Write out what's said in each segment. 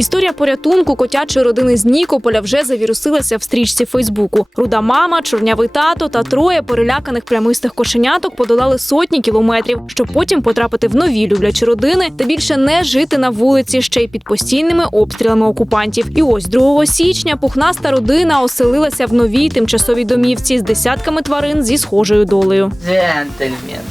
Історія порятунку котячої родини з Нікополя вже завірусилася в стрічці Фейсбуку. Руда мама, чорнявий тато та троє переляканих прямистих кошеняток подолали сотні кілометрів, щоб потім потрапити в нові люблячі родини та більше не жити на вулиці ще й під постійними обстрілами окупантів. І ось 2 січня пухнаста родина оселилася в новій тимчасовій домівці з десятками тварин зі схожою долею. Джентльмен.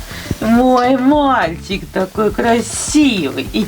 Мой мальчик такой красивый. Иди.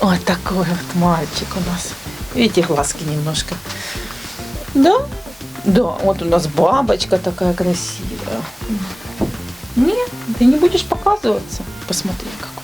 Вот такой вот мальчик у нас. Видите, глазки немножко. Да? Да, вот у нас бабочка такая красивая. Нет, ты не будешь показываться. Посмотри, какой.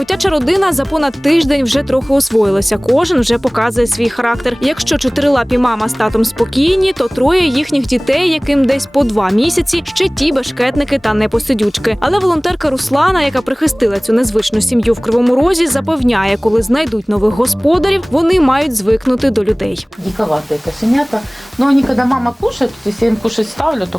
Котяча родина за понад тиждень вже трохи освоїлася. Кожен вже показує свій характер. Якщо чотирилапі мама з татом спокійні, то троє їхніх дітей, яким десь по два місяці, ще ті бешкетники та непосидючки. Але волонтерка Руслана, яка прихистила цю незвичну сім'ю в Кривому Розі, запевняє, коли знайдуть нових господарів, вони мають звикнути до людей. Диковатые кошенята. Но они, когда мама кушает, если я им кушать ставлю, то,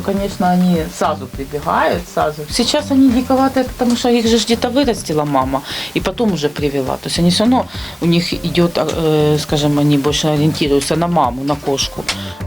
конечно, они сразу прибегают, сразу. Сейчас они диковатые, потому что их же где-то вырастила мама и потом уже привела. То есть они все равно, у них идет, э, скажем, они больше ориентируются на маму, на кошку.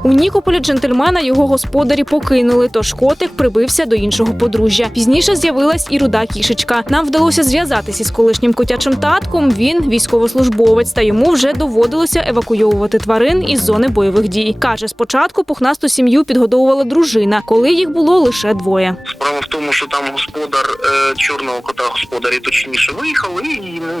У Нікополі джентльмена його господарі покинули, тож котик прибився до іншого подружжя. Пізніше з'явилась і руда кішечка. Нам вдалося зв'язатися із колишнім котячим татком. Він військовослужбовець, та йому вже доводилося евакуйовувати тварин із зони бойових дій. каже, спочатку пухнасту сім'ю підгодовувала дружина, коли їх було лише двоє. Справа в тому, що там господар е, чорного кота, господарі точніше виїхали і ну,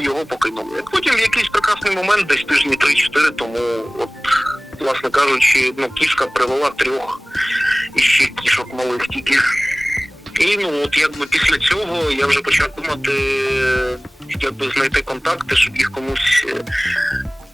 його покинули. Потім в якийсь прекрасний момент, десь тижні 3-4 тому, от, власне кажучи, ну, кішка привела трьох і ще кішок малих тільки. І ну от якби після цього я вже почав думати, е, якби знайти контакти, щоб їх комусь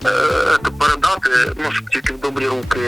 е, е, передати, ну, щоб тільки в добрі руки.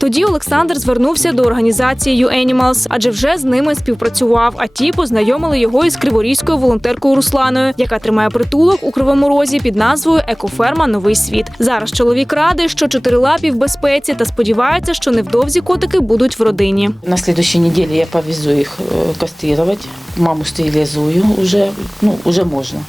Тоді Олександр звернувся до організації U-Animals, адже вже з ними співпрацював. А ті познайомили його із криворізькою волонтеркою Русланою, яка тримає притулок у кривому розі під назвою Екоферма Новий світ. Зараз чоловік радий, що чотирилапі в безпеці та сподівається, що невдовзі котики будуть в родині. На следующей неделе я повезу их э, кастрировать. Маму стерилизую уже, ну, уже можно.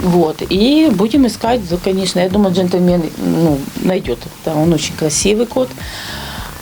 Вот. И будем искать, конечно, я думаю, джентльмен ну, найдет. Да, он очень красивый кот.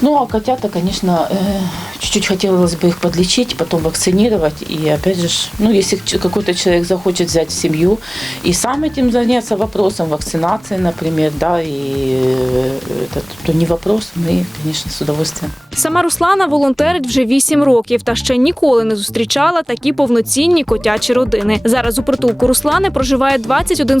Ну, а котята, конечно, э, чуть-чуть хотелось бы их подлечить, потом вакцинировать. И опять же, ж, ну, если ч- какой-то человек захочет взять в семью и сам этим заняться вопросом вакцинации, например, да, и э, этот, то не вопрос, мы, конечно, с удовольствием. Сама Руслана волонтерить вже 8 років та ще ніколи не зустрічала такі повноцінні котячі родини. Зараз у притулку Руслани проживає 21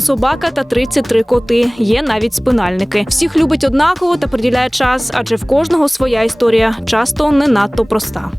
собака та 33 коти. Є навіть спинальники. Всіх любить однаково та приділяє час, адже в кожного своя історія, часто не надто проста.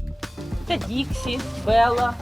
Это Дикси, Белла,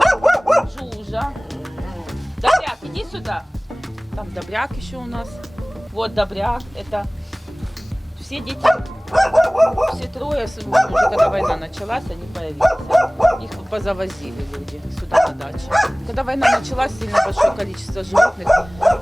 Жужа. Добряк, иди сюда. Там Добряк еще у нас. Вот Добряк. Это все дети, все трое, уже когда война началась, они появились. Их позавозили люди сюда на дачу. Когда война началась, сильно большое количество животных,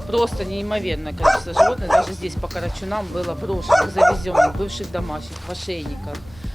просто неимоверное количество животных, даже здесь по Карачунам было брошенных, завезенных, бывших домашних, в ошейниках,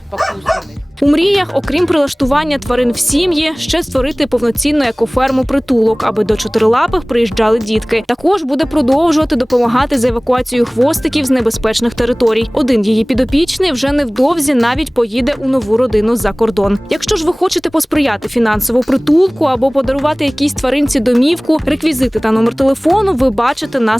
покусанных. У мріях, окрім прилаштування тварин в сім'ї, ще створити повноцінну екоферму притулок, аби до чотирилапих приїжджали дітки. Також буде продовжувати допомагати з евакуацією хвостиків з небезпечних територій. Один її підопічний вже невдовзі навіть поїде у нову родину за кордон. Якщо ж ви хочете посприяти фінансово притулку або подарувати якійсь тваринці домівку, реквізити та номер телефону ви бачите на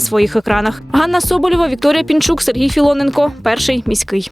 своїх екранах. Ганна Соболєва, Вікторія Пінчук, Сергій Філоненко, перший міський.